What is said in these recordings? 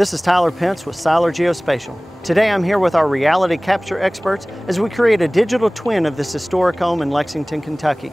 This is Tyler Pence with Seiler Geospatial. Today I'm here with our reality capture experts as we create a digital twin of this historic home in Lexington, Kentucky.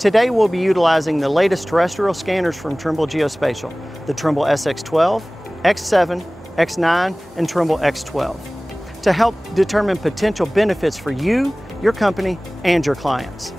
Today we'll be utilizing the latest terrestrial scanners from Trimble Geospatial, the Trimble SX12, X7, X9, and Trimble X12, to help determine potential benefits for you, your company, and your clients.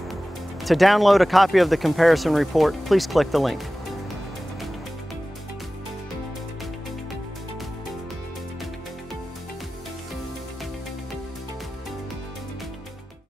To download a copy of the comparison report, please click the link.